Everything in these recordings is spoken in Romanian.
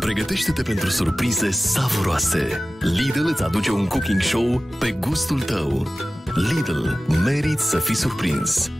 Pregătește-te pentru surprize savuroase. Lidl îți aduce un cooking show pe gustul tău. Lidl, meriți să fii surprins.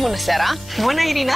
Bună seara! Bună, Irina!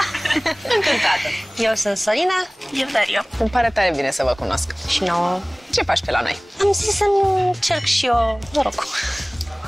Încântată! Eu sunt Sorina. Eu Daria. Îmi pare tare bine să vă cunosc. Și nouă. Ce faci pe la noi? Am zis să încerc și eu norocul.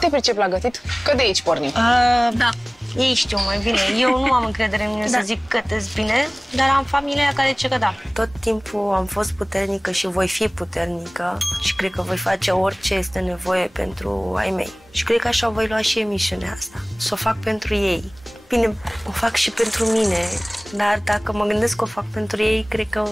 Te pricep la gătit? Că de aici pornim. Uh, da. Ei știu mai bine. Eu nu am încredere în mine da. să zic că te bine, dar am familia care zice că da. Tot timpul am fost puternică și voi fi puternică și cred că voi face orice este nevoie pentru ai mei. Și cred că așa voi lua și emisiunea asta. Să o fac pentru ei. Bine, o fac și pentru mine, dar dacă mă gândesc că o fac pentru ei, cred că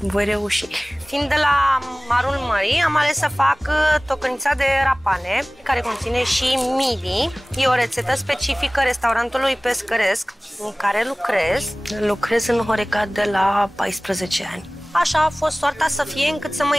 voi reuși. Fiind de la Marul Mării, am ales să fac uh, tocănița de rapane, care conține și midi. E o rețetă specifică restaurantului pescăresc în care lucrez. Lucrez în Horeca de la 14 ani. Așa a fost soarta să fie încât să mă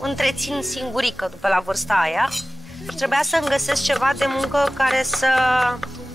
întrețin singurică după la vârsta aia. Trebuia să-mi găsesc ceva de muncă care să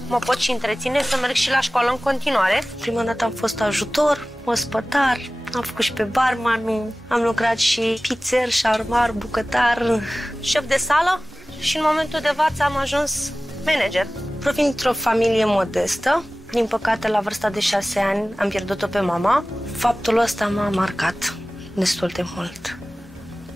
mă pot și întreține, să merg și la școală în continuare. Prima dată am fost ajutor, ospătar, am făcut și pe barman, am lucrat și pizzer, șarmar, bucătar, șef de sală și în momentul de față am ajuns manager. Provin dintr-o familie modestă, din păcate, la vârsta de șase ani am pierdut-o pe mama. Faptul ăsta m-a marcat destul de mult.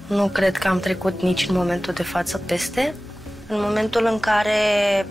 Nu cred că am trecut nici în momentul de față peste. În momentul în care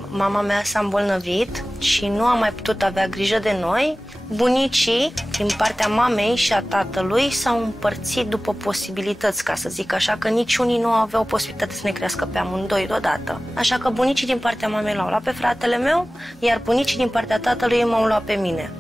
mama mea s-a îmbolnăvit și nu a mai putut avea grijă de noi, bunicii din partea mamei și a tatălui s-au împărțit după posibilități, ca să zic așa, că niciunii nu aveau posibilitatea să ne crească pe amândoi deodată. Așa că bunicii din partea mamei l-au luat pe fratele meu, iar bunicii din partea tatălui m-au luat pe mine.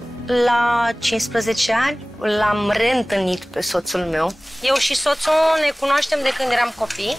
La 15 ani l-am reîntâlnit pe soțul meu. Eu și soțul ne cunoaștem de când eram copii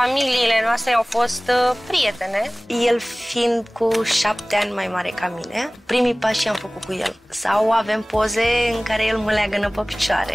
familiile noastre au fost uh, prietene. El fiind cu șapte ani mai mare ca mine, primii pași am făcut cu el. Sau avem poze în care el mă leagănă pe picioare.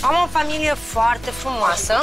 Am o familie foarte frumoasă.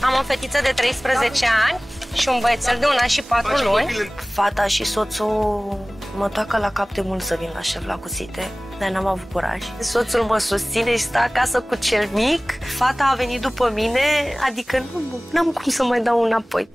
Am o fetiță de 13 ani și un băiețel de un an și patru luni. Fata și soțul mă toacă la cap de mult să vin la șef la cuțite, dar n-am avut curaj. Soțul mă susține și stă acasă cu cel mic. Fata a venit după mine, adică nu am cum să mai dau înapoi.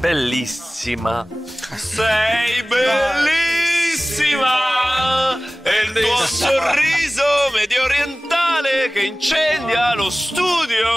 Bellissima. Sei bellissima! E il tuo sorriso medio orientale che incendia lo studio.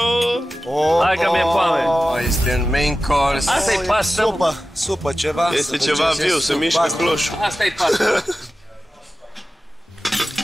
Oh, Hai că mi-e foame. Oh, este un main course. Asta e pasta. Supă, supă, ceva. Este să ceva duceți viu, se sub mișcă pasta. cloșul. Asta e pasta.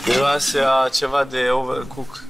Miroase a ceva de overcook.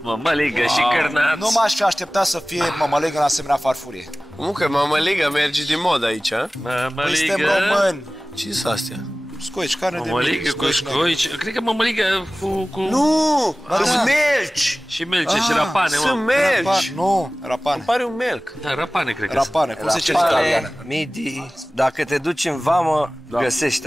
Mămăligă și cărnați. Nu m-aș fi așteptat să fie mămăligă în asemenea farfurie. Cum că mămăligă merge din mod aici, a? Noi suntem Mămăligă. români. ce sunt astea? Scoici, carne de Mămăligă mic, cu scoici scoici. Cred că mămăligă cu... cu... Nu! Ba Sunt da. melci! Și melce și rapane, Sunt mă. Rapa, melci! nu, rapane. Pare un melc. Da, rapane, cred că sunt. Rapane, cum se zice în Rapane, italiană? midi. Dacă te duci în vamă, găsești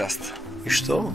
asta. Mișto?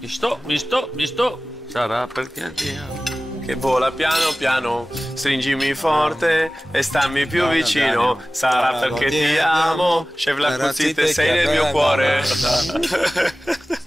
Mișto, mișto, mișto. Sarà perché ti amo. Che vola piano piano, stringimi forte e stammi più vicino. Sarà perché ti amo, chef la cucite sei nel mio cuore.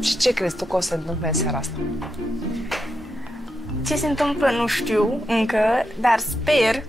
Și ce crezi tu că o să se întâmple în seara asta? Ce se întâmplă nu știu încă, dar sper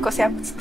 că o să ia cuțit.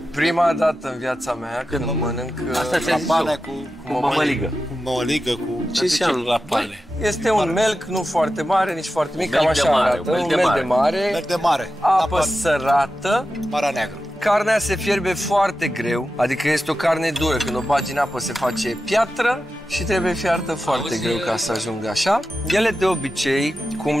Prima dată în viața mea când mănânc Asta ți-a zis Rapane eu. cu, cu mămăligă. cu mămăligă, cu... Ce înseamnă la pale? Este un melc nu foarte mare, nici foarte mic, Melc cam de așa mare, arată. un melc Un de melc mare. de mare, Merg de mare. apă Apa sărată, Marea Neagră. Carnea se fierbe foarte greu, adică este o carne dură. Când o bagi în apă se face piatră și trebuie fiartă foarte greu ca să ajungă așa. Ele de obicei, cum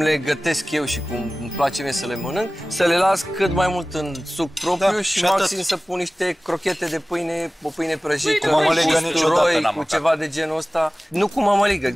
le gătesc eu și cum îmi place mie să le mănânc, să le las cât mai mult în suc propriu Da, și, și atât. maxim să pun niște crochete de pâine, o pâine prăjită, Cu mămăligă cu niciodată usturoi, n-am cu mâncat. ceva de genul ăsta. Nu cu mămăligă.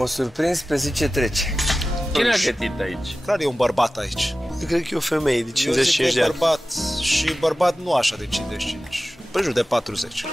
Mă surprins pe zi ce trece. Cine a gătit aici? Clar e un bărbat aici. Eu cred că e o femeie de Eu zic că 55 de e ani. bărbat și bărbat nu așa de 55. Pe jur de 40.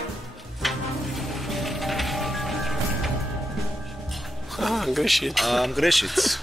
Ah, am greșit. Am greșit.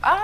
A,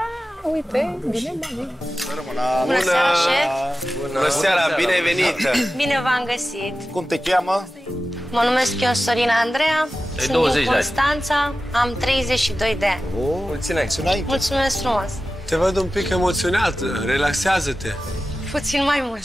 uite, bine, mami. Rămâna, Bună seara, șef! Bună seara, bine ai venit! Bine v-am găsit! cum te cheamă? Mă numesc eu Sorina Andreea, sunt 20 din de ani. Constanța, am 32 de ani. Mulți înainte. Înainte. Mulțumesc frumos! Te văd un pic emoționat, relaxează-te. Puțin mai mult.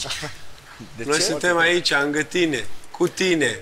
De Noi ce? suntem aici, lângă tine, cu tine.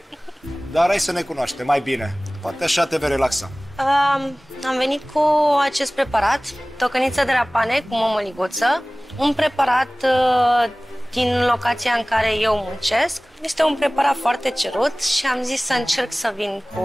Dar hai să ne cunoaștem mai bine. Poate așa te vei relaxa. Um, am venit cu acest preparat, tocăniță de rapane cu mămăliguță, un preparat uh, din locația în care eu muncesc. Este un preparat foarte cerut și am zis să încerc să vin cu,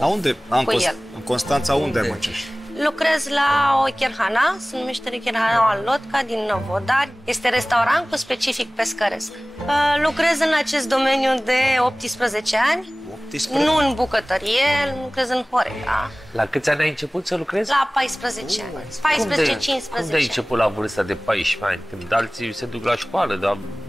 La unde? Am cu el. în Constanța unde Unde? muncești? Lucrez la o cherhana, se numește Cherhana Alotca din Năvodari. Este restaurant cu specific pescăresc. Uh, Lucrez în acest domeniu de 18 ani, 18? nu în bucătărie, lucrez în Horeca, La câți ani ai început să lucrezi? la 14 ani. Cum de- 14-15 Cum de ai început la vârsta de 14 ani? Când alții se duc la școală, dar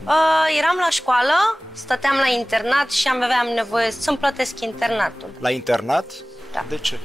Uh, eram la școală, stăteam la internat și am aveam nevoie să-mi plătesc internatul. La internat? Da. De ce?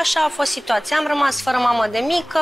Așa a fost situația. Am rămas fără mamă de mică,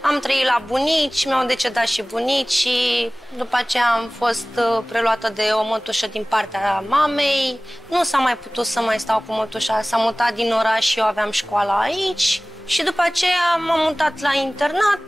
am trăit la bunici, mi-au decedat și bunici și după aceea am fost uh, preluată de o mătușă din partea mamei. Nu s-a mai putut să mai stau cu mătușa, s-a mutat din oraș și eu aveam școala aici. Și după aceea m-am mutat la internat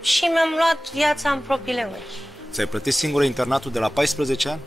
și mi-am luat viața în propriile mâini. Ți-ai plătit singur internatul de la 14 ani?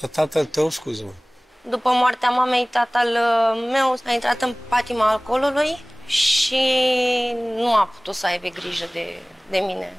Dar tatăl tău, scuză-mă. După moartea mamei, tatăl uh, meu a intrat în patima alcoolului și nu a putut să aibă grijă de, de mine.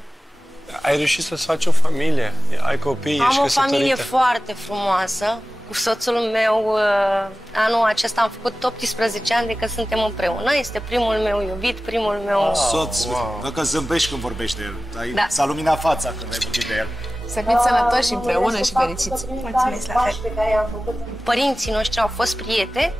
Ai reușit să-ți faci o familie, ai copii, ești Am o familie căsătorită. foarte frumoasă. Cu soțul meu, uh, anul acesta am făcut 18 ani de că suntem împreună. Este primul meu iubit, primul meu... Soț, wow. că zâmbești când vorbești de el. Ai, Da. S-a luminat fața când ai vorbit de el. Să fiți sănătoși împreună și fericiți. Mulțumesc la fel. Părinții noștri au fost prieteni.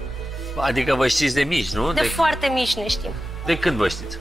adică vă știți de mici, nu? De De, foarte mici ne știm. de când vă știți?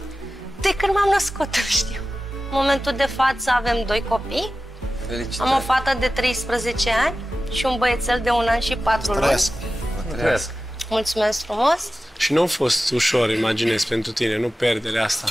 De când m-am născut, îl știu. În momentul de față avem doi copii. Felicitări. Am o fată de 13 ani și un băiețel de un an și patru luni. Trăiască. Trăiesc. Mulțumesc frumos! Și nu a fost ușor, imaginez, pentru tine, nu pierderea asta.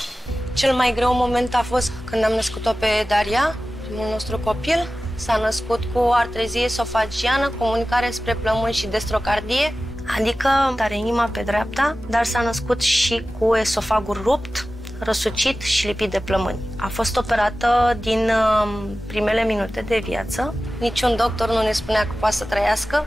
Cel mai greu moment a fost când am născut-o pe Daria, primul nostru copil. S-a născut cu artrezie esofagiană, comunicare spre plămâni și destrocardie, adică are inima pe dreapta, dar s-a născut și cu esofagul rupt, răsucit și lipit de plămâni. A fost operată din uh, primele minute de viață. Niciun doctor nu ne spunea că poate să trăiască.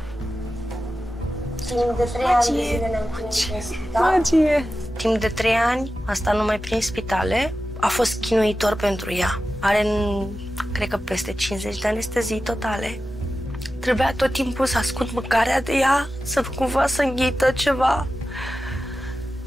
Timp de trei ani de zile ne-am ținut în spital. Magie! Timp de trei ani, asta numai prin spitale, a fost chinuitor pentru ea. Are, în- cred că, peste 50 de anestezii totale. Trebuia tot timpul să ascund mâncarea de ea, să cumva să înghită ceva.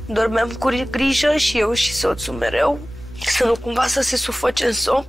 Dormeam cu grijă și eu și soțul mereu, să nu cumva să se sufoce în somn.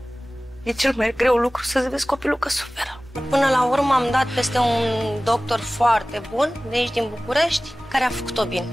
E cel mai greu lucru să vezi copilul că suferă. Până la urmă am dat peste un doctor foarte bun, de aici din București, care a făcut-o bine.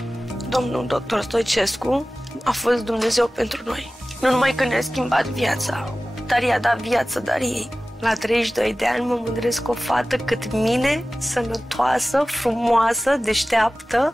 Domnul doctor Stoicescu a fost Dumnezeu pentru noi. Nu numai că ne-a schimbat viața, dar i-a dat viață dar ei. La 32 de ani mă mândresc cu o fată cât mine, sănătoasă, frumoasă, deșteaptă.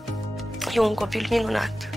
E un copil minunat.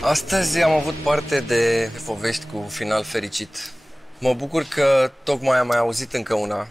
Astăzi am avut parte de povești cu final fericit. Mă bucur că tocmai am mai auzit încă una.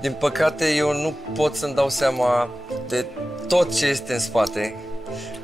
Din păcate, eu nu pot să-mi dau seama de tot ce este în spate.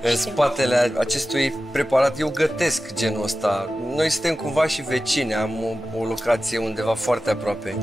În spatele acestui preparat, eu gătesc genul ăsta. Noi suntem cumva și vecini, am o, o locație undeva foarte aproape.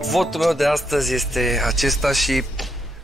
Votul meu de astăzi este acesta și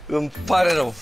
îmi pare rău.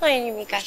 Nu e nimic așa.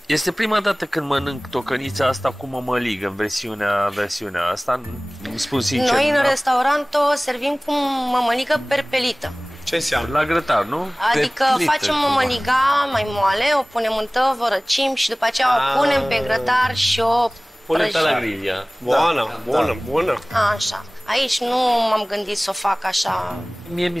Este prima dată când mănânc tocănița asta cu mămăligă în versiunea, versiunea asta. Îmi spun sincer. Noi în da. restaurant o servim cu mămăligă perpelită. Ce înseamnă? La grătar, nu? Adică Perpelită, facem cumva. mămăliga mai moale, o punem în tăvă, răcim și după aceea o punem pe grătar și o Pune pe la prăjim. grilia. Bună, bună, bună. Așa. Aici nu m-am gândit să o fac așa. Mie mi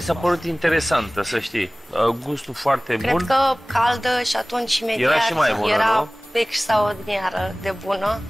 s-a părut interesantă, să știi. Uh, Gustul foarte Cred bun. că caldă și atunci imediat Era și mai bună, era nu? extraordinară de bună.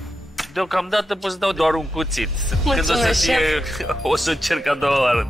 Deocamdată pot să dau doar un cuțit. Când o să Mulțumesc, fie, o să încerc a doua oară.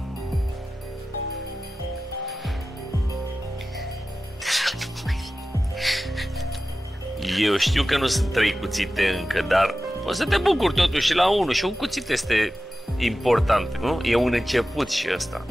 Eu știu că nu sunt trei cuțite încă, dar o să te bucuri totuși la unul și un cuțit este important, nu? E un început și ăsta.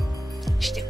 Știu.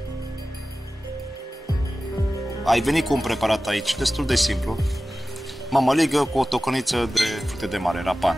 Ai venit cu un preparat aici, destul de simplu. Mămăligă cu o tocăniță de fructe de mare, rapan.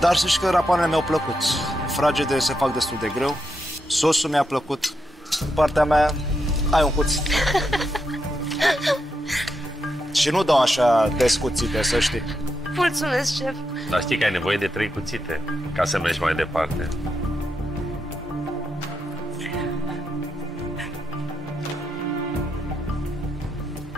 Dar să știi că rapanele mi-au plăcut. Fragede se fac destul de greu. Sosul mi-a plăcut. În partea mea, ai un cuțit. Și nu dau așa descuțite, să știi. Mulțumesc, șef. Dar știi că ai nevoie de trei cuțite ca să mergi mai departe.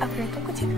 A venit un cuțit.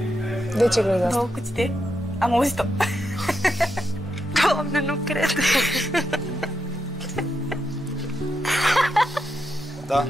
De ce crezi asta? Două cuțite. Am auzit-o. Doamne, nu cred. Da?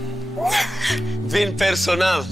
Vin personal.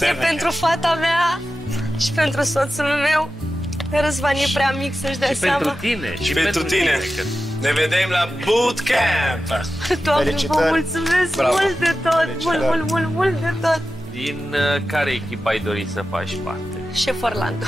E pentru fata mea și pentru soțul meu. Răzvan e prea mic să-și dea Și seama. pentru tine. Și pentru tine. Ne vedem la bootcamp. Doamne, vă Felicitări. mulțumesc Bravo. mult de tot, mult, Felicitări. mult, mult, mult de tot. Din uh, care echipă ai dori să faci parte? Șef Orlando.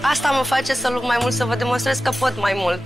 Asta mă face să lupt mai mult, să vă demonstrez că pot mai mult.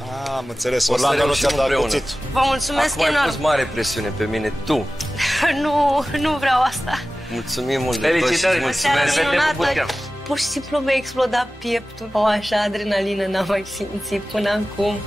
Ah, am înțeles. O să Orlando nu reușim ți-a dat împreună. cuțit. Vă mulțumesc Acum ai enorm. pus mare presiune pe mine, tu. Nu, nu vreau asta. Mulțumim mult de tot și Felicitări! îți O seară mulțumesc. vedem minunată. cu bootcamp. Pur și simplu mi-a explodat pieptul. O așa adrenalină n-am mai simțit până acum.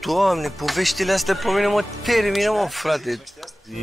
Doamne, poveștile astea pe mine mă termină, mă, frate.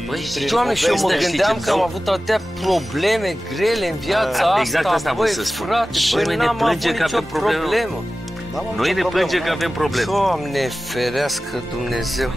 Băi, Doamne, și eu mă povestea, știi gândeam ce că am dau? avut atâtea probleme grele în viața Da, asta. exact asta am băi, vrut să spun. frate, Și băi, noi ne n-am plângem avut că nicio avem probleme. problemă. N-am avut Noi nicio ne problemă, plângem că n-am. avem probleme. Doamne, ferească Dumnezeu.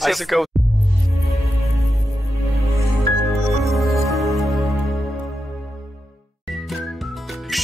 Hai să căut.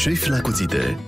Șef la cuțite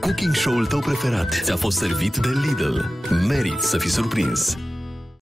Cooking show-ul tău preferat ți-a fost servit de Lidl. Merit să fii surprins.